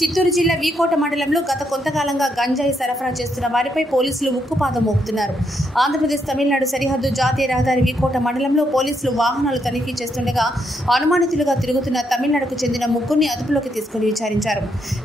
చిత్తూరు జిల్లా వీకోట మండలంలో గత కొంతకాలంగా గంజాయి సరఫరా చేస్తున్న వారిపై పోలీసులు ఉక్కుపాదం మోపుతున్నారు. ఆంధ్రప్రదేశ్ తమిళనాడు సరిహద్దు జాతీయ రహదారి వీకోట మండలంలో పోలీసులు వాహనాలు తనిఖీ చేస్తుండగా అనుమానితులుగా తిరుగుతున్న తమిళనాడుకు చెందిన ముగ్గురిని అదుపులోకి తీసుకుని విచారించారు.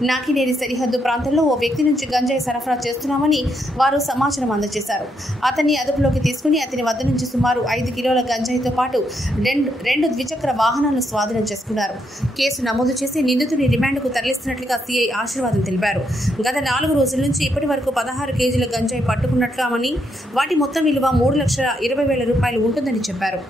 నాకినేరి సరిహద్దు ప్రాంతంలో ఓ వ్యక్తి నుంచి గంజాయి సరఫరా చేస్తున్నామని వారు సమాచారం అందజేశారు. అతన్ని అదుపులోకి తీసుకుని అతని వద్ద నుంచి సుమారు ఐదు కిలోల గంజాయితో పాటు రెండు రెండు ద్విచక్ర వాహనాలను స్వాధీనం చేసుకున్నారు. కేసు నమోదు చేసి నిందితుని రిమాండ్కు తరలిస్తున్నట్లుగా సీఐ ఆశీర్వాదం తెలిపారు. గత నాలుగు రోజుల నుంచి ఇప్పటి వరకు పదహారు కేజీల గంజాయి పట్టుకున్నట్లుగామని వాటి మొత్తం విలువ మూడు లక్షల ఇరవై వేల రూపాయలు ఉంటుందని చెప్పారు.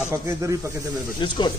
ఆ పక్క ఇద్దరు ఈ పక్క ఇద్దరు మీద పెట్టు. తీసుకోండి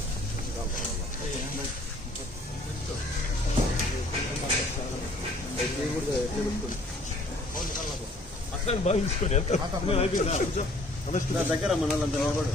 అట్లా బాగా తీసుకోండి ఎంత నా దగ్గర మన వాళ్ళంతా నిలబడు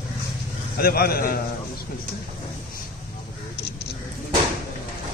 అదే బాగా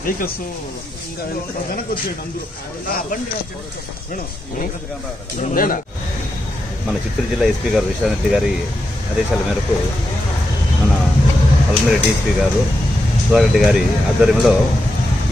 వెహికల్స్ మన చిత్తూరు జిల్లా ఎస్పీ గారు విశ్వనాథ్ గారి ఆదేశాల మేరకు మన అల్మరెడ్డి డీఎస్పీ గారు సుధారెడ్డి గారి ఆధ్వర్యంలో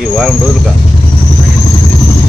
ఈ వారం రోజులుగా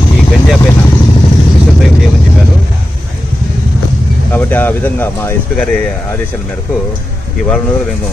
ఈ గంజా పైన స్పెషల్ డ్రైవ్ చేయమని చెప్పారు. కాబట్టి ఆ విధంగా మా ఎస్పీ గారి ఆదేశాల మేరకు ఈ వారం రోజులు మేము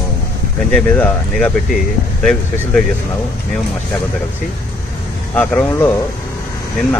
గంజాయి మీద నిఘా పెట్టి డ్రైవ్ స్పెషల్ డ్రైవ్ చేస్తున్నాము. మేము మా స్టాఫ్ అంతా కలిసి. ఆ క్రమంలో నిన్న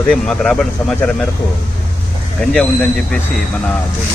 ఉదయం మాకు రాబడిన సమాచారం మేరకు గంజా ఉందని చెప్పేసి మన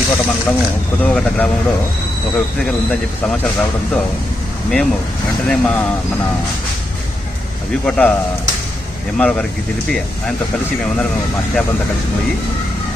ఈకోట మండలము కుదవగట్ట గ్రామంలో ఒక వ్యక్తి దగ్గర ఉందని చెప్పి సమాచారం రావడంతో మేము వెంటనే మా మన వీకోట ఎంఆర్ఓ గారికి తెలిపి ఆయనతో కలిసి మేమందరం మా స్టాఫ్ అంతా కలిసిపోయి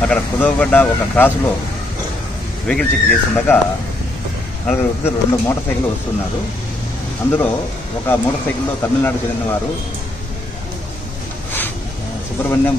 అక్కడ కుదవగడ్డ ఒక క్రాసులో వెహికల్ చెక్ చేస్తుండగా నలుగురు వ్యక్తులు రెండు మోటార్ సైకిల్ వస్తున్నారు. అందులో ఒక మోటార్ సైకిల్లో తమిళనాడు చెందిన వారు సుబ్రహ్మణ్యం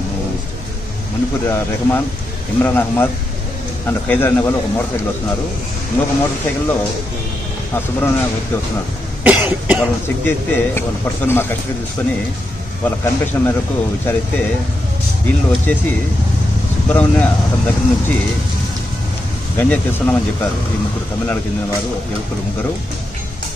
మణిపూర్ రెహమాన్ ఇమ్రాన్ అహ్మద్ అండ్ ఖైదర్ అనే వాళ్ళు ఒక మోటార్ సైకిల్ వస్తున్నారు. ఇంకొక మోటార్ సైకిల్లో ఆ సుబ్రహ్మణ్య వ్యక్తి వస్తున్నారు. వాళ్ళని చెక్ చేస్తే వాళ్ళు పట్టుకొని మా కస్టడీ తీసుకొని వాళ్ళ కన్ఫెషన్ మేరకు విచారిస్తే వీళ్ళు వచ్చేసి సుబ్రహ్మణ్య అతని దగ్గర నుంచి గంజాయి తీస్తున్నామని చెప్పారు. ఈ ముగ్గురు తమిళనాడు చెందిన వారు యువకులు ముగ్గురు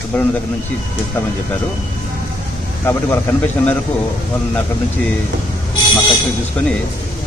సుబ్రహ్మణ్య దగ్గర నుంచి తీస్తామని చెప్పారు. కాబట్టి వాళ్ళ కన్ఫెషన్ మేరకు వాళ్ళని అక్కడి నుంచి మా కస్టడీ తీసుకొని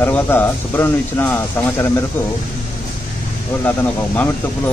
తర్వాత సుబ్రహ్మణ్యం ఇచ్చిన సమాచారం మేరకు వాళ్ళు అతను ఒక మామిడి తొప్పులో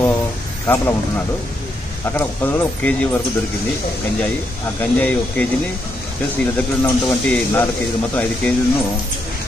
కాపలా ఉంటున్నాడు. అక్కడ ఒక పదిలో ఒక కేజీ వరకు దొరికింది గంజాయి. ఆ గంజాయి ఒక కేజీని ప్లస్ వీళ్ళ దగ్గర ఉన్నటువంటి నాలుగు కేజీలు మొత్తం ఐదు కేజీలను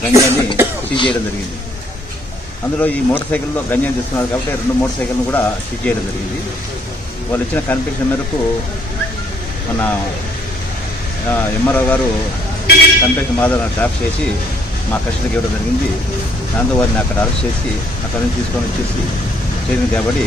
గంజాయిని సీజ్ చేయడం జరిగింది. అందులో ఈ మోటార్ సైకిల్లో గంజాయి చేస్తున్నారు కాబట్టి రెండు మోటార్ సైకిల్ను కూడా సీజ్ చేయడం జరిగింది. వాళ్ళు ఇచ్చిన కన్ఫెషన్ మేరకు మన ఎంఆర్ఓ గారు కన్ఫెషన్ మాధవ్ ట్రాప్ చేసి మా కస్టడీకి ఇవ్వడం జరిగింది. దాంతో వారిని అక్కడ అరెస్ట్ చేసి అక్కడ నుంచి తీసుకొని వచ్చేసి చేరింది కాబట్టి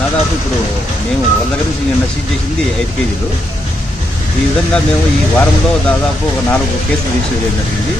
దాదాపు ఇప్పుడు మేము వాళ్ళ దగ్గర నుంచి నిన్న సీజ్ చేసింది ఐదు కేజీలు. ఈ విధంగా మేము ఈ వారంలో దాదాపు ఒక నాలుగు కేసులు రిజిస్టర్ చేయడం జరిగింది.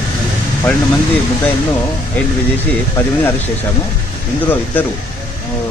పన్నెండు మంది ముద్దాయిలను ఐడెంటిఫై చేసి పది మందిని అరెస్ట్ చేశాము. ఇందులో ఇద్దరు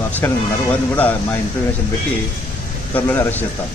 అప్స్కరింగ్ ఉన్నారు. వారిని కూడా మా ఇన్ఫర్మేషన్ పెట్టి త్వరలోనే అరెస్ట్ చేస్తాం.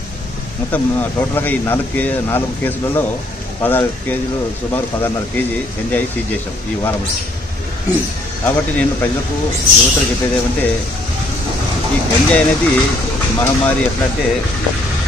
మొత్తం టోటల్గా ఈ నాలుగు కే నాలుగు కేసులలో పదహారు కేజీలు సుమారు పదహారున్నర కేజీ ఎంజాయ్ సీజ్ చేశాం ఈ వారంలో. కాబట్టి నేను ప్రజలకు యువతలు చెప్పేది ఏమంటే ఈ గంజాయి అనేది మహమ్మారి ఎట్లా అంటే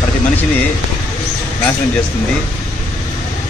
ప్రతి మనిషిని నాశనం చేస్తుంది.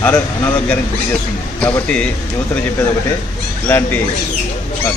ఆరో అనారోగ్యానికి గురి చేస్తుంది. కాబట్టి యువతలు చెప్పేది ఒకటే ఇలాంటి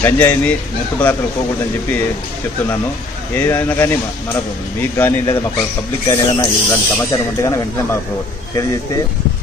గంజాయిని ముత్తు పదార్థాలు పోకూడదని చెప్పి చెప్తున్నాను. ఏదైనా కానీ మనకు మీకు కానీ లేదా మా పబ్లిక్ కానీ ఏదైనా ఇలాంటి సమాచారం ఉంటే కానీ వెంటనే మాకు తెలియజేస్తే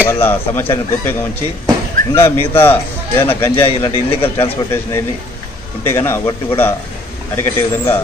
వాళ్ళ సమాచారాన్ని గోప్యంగా ఉంచి ఇంకా మిగతా ఏదైనా గంజాయి ఇలాంటి ఇల్లీగల్ ట్రాన్స్పోర్టేషన్ అన్ని ఉంటే కానీ వాటిని కూడా అరికట్టే విధంగా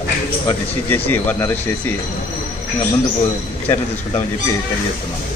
వాటిని సీజ్ చేసి వాటిని అరెస్ట్ చేసి ఇంకా ముందుకు చర్యలు తీసుకుంటామని చెప్పి తెలియజేస్తున్నాను.